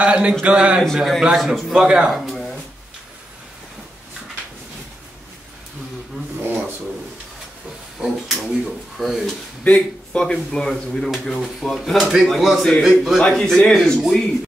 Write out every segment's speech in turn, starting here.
That nigga glad, man. Blacking the fuck out. On my soul. Folks, man, we go crazy. Big fucking blunts and we don't give a fuck. Big Like blunts he and said- big blunts Like he said, it's weed.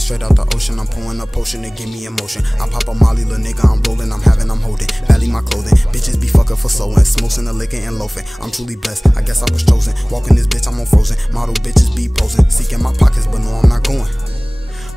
Straight out the ocean. I'm pouring a potion to give me emotion. I pop a molly, little nigga, I'm rolling, I'm having, I'm holding. Valley my clothing. Bitches be fucking for sewing. Smokes in the liquor and loafing. I'm truly blessed. I guess I was chosen. Walking this bitch, I'm on frozen. Model bitches be posing. Seeking my pockets, but no, I'm not going.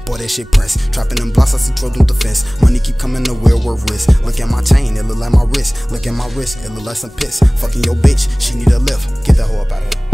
Boy, that shit press. Trapping them blocks, I see trouble with the fence. Money keep coming to where worth risk. Look at my chain, it look like my wrist. Look at my wrist, it look like some piss. Fucking your bitch, she need a lift. Get that hoe up out of here.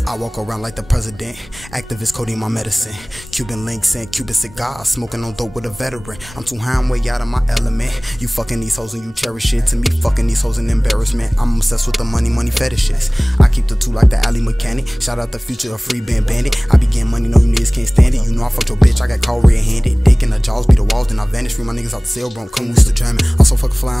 I walk around like the president. Activist coding my medicine. Cuban links and Cuban cigars. Smoking on dope with a veteran. I'm too high, I'm way out of my element. You fucking these hoes and you cherish it. To me, fucking these hoes an embarrassment. I'm obsessed with the money, money fetishes. I keep the two like the alley mechanic. Shout out the future of free band bandit. I be getting money, no you niggas can't stand it. You know I fucked your bitch, I got caught red handed. Dick in the jaws, beat the walls, then I vanish. Free my niggas out the cell, bro. Coming with the jamming. I'm so fucking fly, I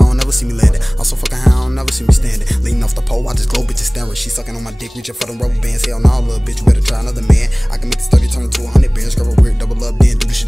don't never see me landing. I'm so fucking high, I don't never see me pole, I just glow bitches staring. She sucking on my dick, reaching for them rubber bands. Hell nah, little bitch, you better try another man. I can make this 30 turn into a 100 bands. Grab a weird double up, then do the shit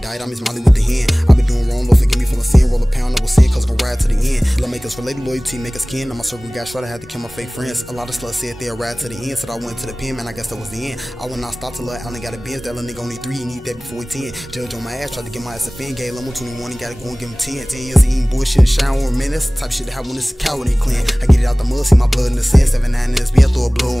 I'm his Molly with the hand. I been doing wrong, Lord, forgive me for my sin. Roll a pound, double sin, cause I'm gonna ride to the end. Love make us related, loyalty, make us kin. On my circle, got short, I had to kill my fake friends. A lot of sluts said they'll ride to the end, so I went to the pen, man. I guess that was the end. I will not stop till I only got a Benz. That little nigga only three, he need that before he 10. Judge on my ass, tried to get my ass a fan. Gay Limo 21, he gotta go and give him 10. 10 years of eating bullshit and shower, man. That's type shit that happen when it's a coward they clan. I get it out the mud, see my blood in the sand. 7 9 SB, I throw a blow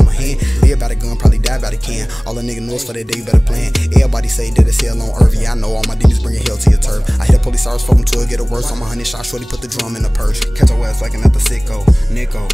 on my hand. Live by the gun, probably die by the can. All the nigga knows for that day, better plan. Everybody say that it's hell on. Yeah, I know all my demons bringing hell to your turf. I hit a police stars, fuck 'em till it get a worse. I'm a hundred shot, shorty put the drum in the purse. Catch your ass like another the sicko, Nico,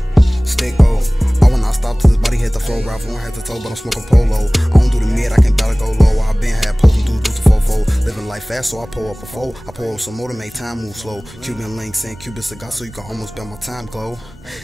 sticko. I will not stop till his body hit the floor. Rifle on head to toe, but I'm smoking polo. I don't do the mid, I can battle go low. I been had posting do do to fofo. Living life fast, so I pull up a foe. I pull up some more to make time move slow. Cuban links and Cuban cigar, so you can almost bet my time glow.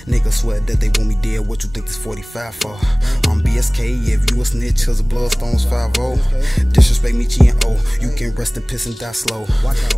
Niggas sweat that they want me dead. What you think this 45 for? I'm BSK, if you a snitch, cause the bloodstones 5 Disrespect me, G and O. You can rest in piss and die slow.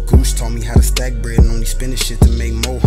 Goose taught me how to stack bread and only spend this shit to make more.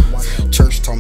Church taught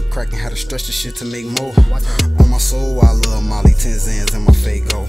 cook crack and how to stretch the shit to make more. On my soul, I love Molly, 10 Zans and my Fago.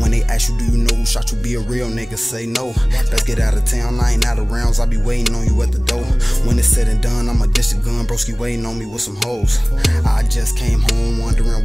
When they ask you, do you know who shot you? Be a real nigga, say no. Let's get out of town, I ain't out of rounds, I be waiting on you at the door. When it's said and done, I'ma dish the gun, broski waiting on me with some hoes. I just came home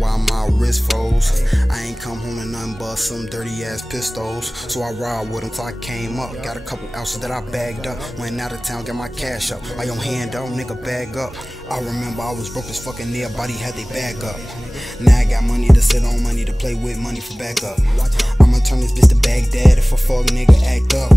why my wrist froze. I ain't come home to nothing but some dirty ass pistols. So I ride with them till I came up. Got a couple ounces that I bagged up. Went out of town, got my cash up. I on hand out, nigga, bag up. I remember I was broke as fucking everybody had they bag up. Now I got money to sit on, money to play with, money for backup. I'ma turn this bitch to Baghdad if a fuck nigga act up.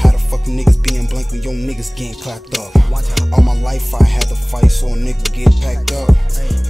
How the fuck niggas being blank when your niggas getting clapped up? All my life I had to fight so a nigga get packed up.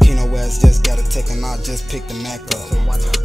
Kino ass just got a take and I just picked the Mac up.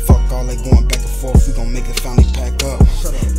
Fuck all they going back and forth, we gon' make it finally pack up.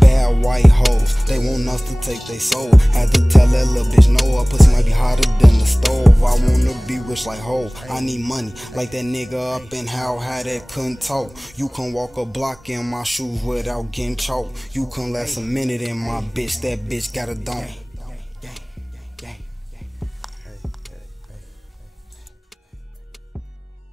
Bad white hoes, they want us to take their soul. Had to tell that little bitch no, her pussy might be hotter than the stove. I wanna be rich like ho, I need money like that nigga up in how high that couldn't talk. You can walk a block in my shoes without getting choked. You can last a minute in my bitch, that bitch got a dome.